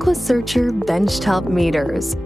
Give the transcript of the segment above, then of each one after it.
AquaSearcher benchtop meters.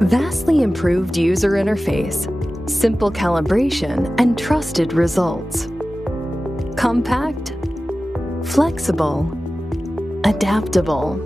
Vastly improved user interface, simple calibration, and trusted results. Compact, flexible, adaptable.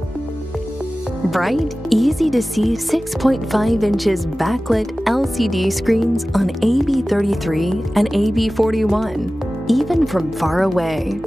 Bright, easy to see 6.5 inches backlit LCD screens on AB33 and AB41, even from far away.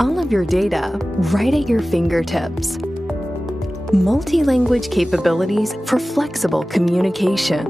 All of your data right at your fingertips. Multi-language capabilities for flexible communication.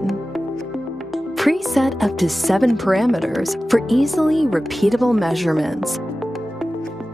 Preset up to seven parameters for easily repeatable measurements.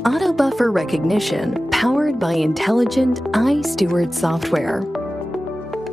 Auto buffer recognition powered by intelligent iSteward software.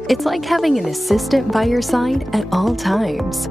It's like having an assistant by your side at all times.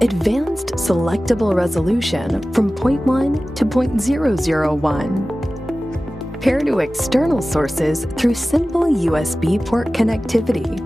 Advanced selectable resolution from 0.1 to 0.001. Pair to external sources through simple USB port connectivity.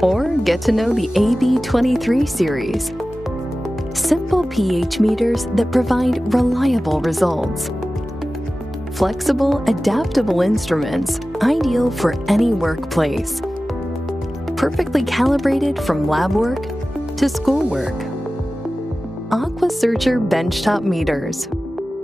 Or get to know the AB23 series. Simple pH meters that provide reliable results. Flexible, adaptable instruments ideal for any workplace. Perfectly calibrated from lab work to schoolwork. AquaSearcher benchtop meters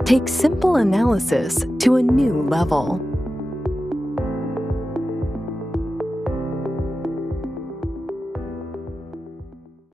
take simple analysis to a new level.